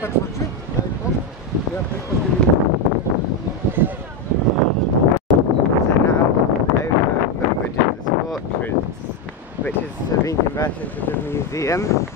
pas de directement. Et après, quand the Fortress, which is uh, being converted into the museum.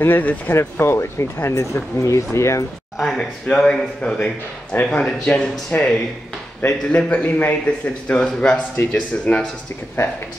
And there's this kind of fort which being turned into a museum. I'm exploring this building and I found a Gen 2. They deliberately made the slip doors rusty just as an artistic effect.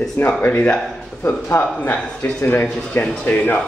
It's not really that, apart from that, it's just a Otis Gen 2, not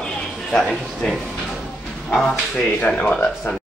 that interesting. Ah, RC, don't know what that's done.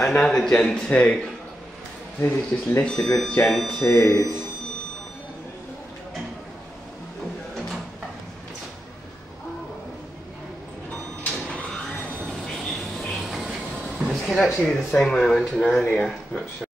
Another Gen 2. This is just littered with Gen 2s. This could actually be the same one I went in earlier, not sure.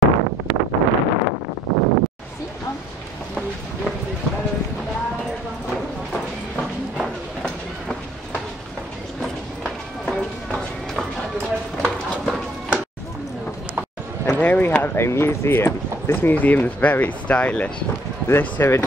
And here we have a museum. This museum is very stylish. This here a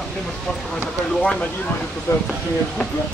Gen 2. Après, moi, je pense comment il s'appelle Laurent, il m'a dit, moi, je peux truc là.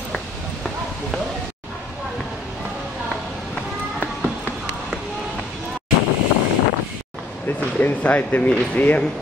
This is inside the museum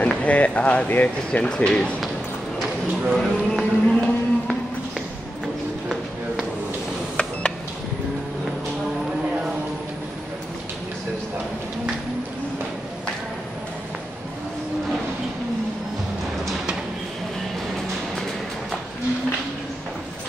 and here are the Otis Gen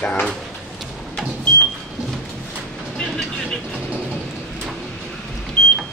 Down.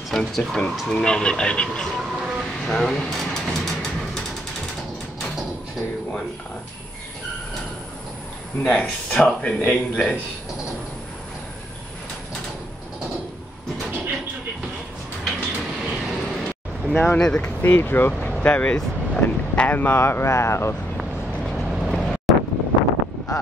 Sounds different to the normal Otis sound. Two, one, uh. Next stop in English. And now near the cathedral there is an MRL.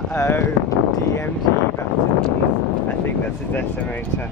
DMG buttons. I think that's a decimator.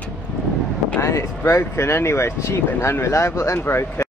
And it's broken anyway, it's cheap and unreliable and broken.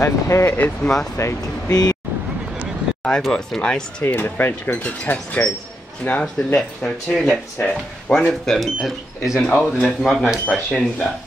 And here is Marseille Cathedral. I bought some iced tea in the French going to Tesco's. Now it's the lift. There are two lifts here. One of them is an older lift modernised by Schindler.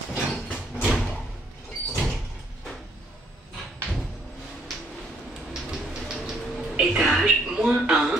Étage moins 1.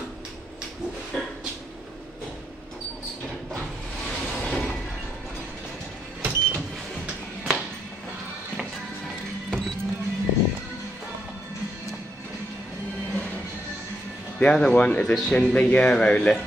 The other one is a Schindler Euro lift.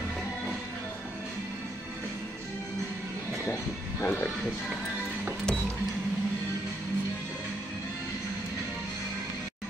Okay,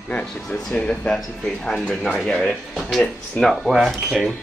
Actually, it's a Schindler 3300, not lift, and it's not working.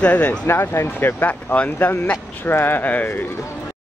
So then, it's now time to go back on the metro.